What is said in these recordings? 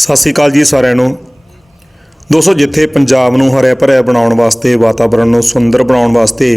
ਸਤਿ ਸ਼੍ਰੀ ਅਕਾਲ ਜੀ ਸਾਰਿਆਂ ਨੂੰ। ਦੋਸਤੋ, ਜਿੱਥੇ ਪੰਜਾਬ ਨੂੰ ਹਰਿਆ ਭਰਿਆ ਬਣਾਉਣ ਵਾਸਤੇ ਵਾਤਾਵਰਣ ਨੂੰ ਸੁੰਦਰ ਬਣਾਉਣ ਵਾਸਤੇ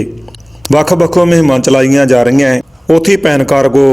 ਵੱਖ-ਵੱਖ ਮੁਹਿੰਮਾਂ ਚਲਾਈਆਂ ਜਾ ਰਹੀਆਂ ਹੈ ਉੱਥੇ Pan Cargo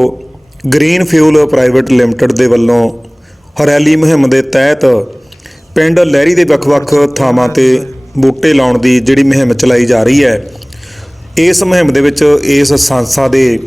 Green Fuel Private Limited ਦੇ ਵੱਲੋਂ ਹਰਿਆਲੀ ਮੁਹਿੰਮ ਦੇ ਤਹਿਤ ਪਿੰਡ ਲਹਿਰੀ ਦੇ ਵੱਖ-ਵੱਖ ਥਾਵਾਂ ਤੇ ਬੂਟੇ ਲਾਉਣ ਦੀ ਜਿਹੜੀ ਮੁਹਿੰਮ ਚਲਾਈ ਜਾ ਰਹੀ ਹੈ ਇਸ ਮੁਹਿੰਮ ਦੇ ਵਿੱਚ ਇਸ ਸੰਸਥਾ ਦੇ,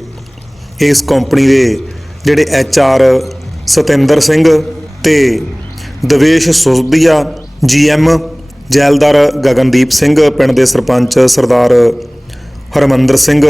ਇਸ ਕੰਪਨੀ ਦੇ ਜਿਹੜੇ ਐਚ ਆਰ ਸਤਿੰਦਰ ਸਿੰਘ ਤੇ ਦਵੇਸ਼ ਸੁਸਦੀਆ ਜੀਐਮ ਜੈਲਦਾਰ ਗਗਨਦੀਪ ਸਿੰਘ, ਪਿੰਡ ਦੇ ਸਰਪੰਚ ਸਰਦਾਰ ਹਰਮੰਦਰ ਸਿੰਘ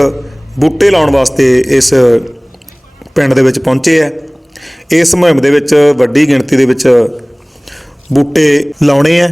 ਬੂਟੇ ਲਾਉਣ ਵਾਸਤੇ ਇਸ ਪਿੰਡ ਦੇ ਵਿੱਚ ਪਹੁੰਚੇ ਹੈ। ਇਸ ਮੁਹਿੰਮ ਦੇ ਵਿੱਚ ਵੱਡੀ ਗਿਣਤੀ ਦੇ ਵਿੱਚ ਬੂਟੇ ਲਾਉਣੇ ਆ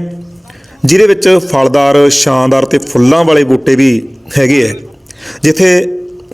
ਜਿਹਦੇ ਵਿੱਚ ਫਲਦਾਰ ਸ਼ਾਨਦਾਰ ਤੇ ਫੁੱਲਾਂ ਵਾਲੇ ਬੂਟੇ ਵੀ ਹੈਗੇ ਆ ਜਿੱਥੇ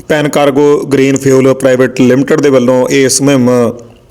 Pan Cargo Green Fuel Private Limited ਦੇ ਵੱਲੋਂ ਇਸ ਮੁਹਿੰਮ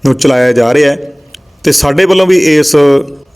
ਨੂੰ ਚਲਾਇਆ ਜਾ ਰਿਹਾ ਹੈ। ਤੇ ਸਾਡੇ ਵੱਲੋਂ ਵੀ ਇਸ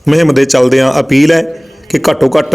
ਮੁਹਿੰਮ ਦੇ ਚੱਲਦਿਆਂ ਅਪੀਲ ਹੈ ਕਿ ਘੱਟੋ ਘੱਟ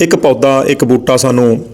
ਇੱਕ ਪੌਦਾ, ਇੱਕ ਬੂਟਾ ਸਾਨੂੰ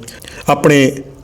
ਆਪਣੇ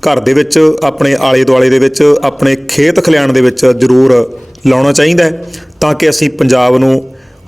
ਘਰ ਦੇ ਵਿੱਚ, ਆਪਣੇ ਆਲੇ ਦੁਆਲੇ ਦੇ ਵਿੱਚ, ਆਪਣੇ ਖੇਤ ਖਲਿਆਣ ਦੇ ਵਿੱਚ ਜ਼ਰੂਰ ਲਾਉਣਾ ਚਾਹੀਦਾ ਹੈ ਤਾਂ ਕਿ ਅਸੀਂ ਪੰਜਾਬ ਨੂੰ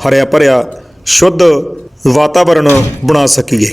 ਹਰਿਆ ਭਰਿਆ ਸ਼ੁੱਧ ਵਾਤਾਵਰਣ ਬਣਾ ਸਕੀਏ।